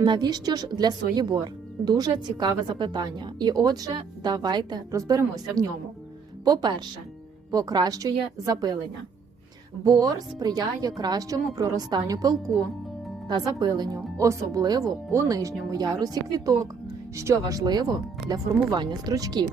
Навіщо ж для сої бор? Дуже цікаве запитання. І отже, давайте розберемося в ньому. По-перше, покращує запилення. Бор сприяє кращому проростанню пилку та запиленню, особливо у нижньому ярусі квіток, що важливо для формування стручків.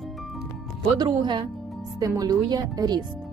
По-друге, стимулює ріст.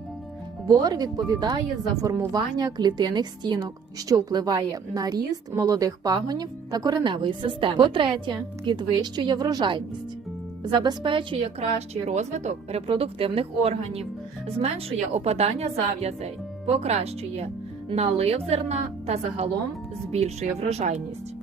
Бор відповідає за формування клітинних стінок, що впливає на ріст молодих пагонів та кореневої системи. По-третє, підвищує врожайність, забезпечує кращий розвиток репродуктивних органів, зменшує опадання зав'язей, покращує налив зерна та загалом збільшує врожайність.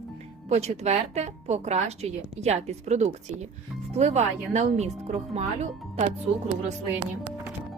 По-четверте, покращує якість продукції, впливає на вміст крохмалю та цукру в рослині.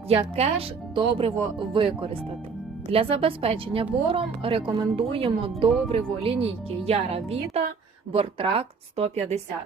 Яке ж добриво використати? Для забезпечення бором рекомендуємо добриво лінійки Яра Віта Бортрак 150.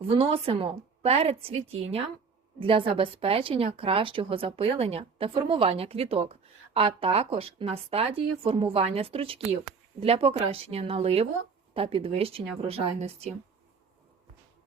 Вносимо перед цвітінням для забезпечення кращого запилення та формування квіток, а також на стадії формування стручків для покращення наливу та підвищення врожайності.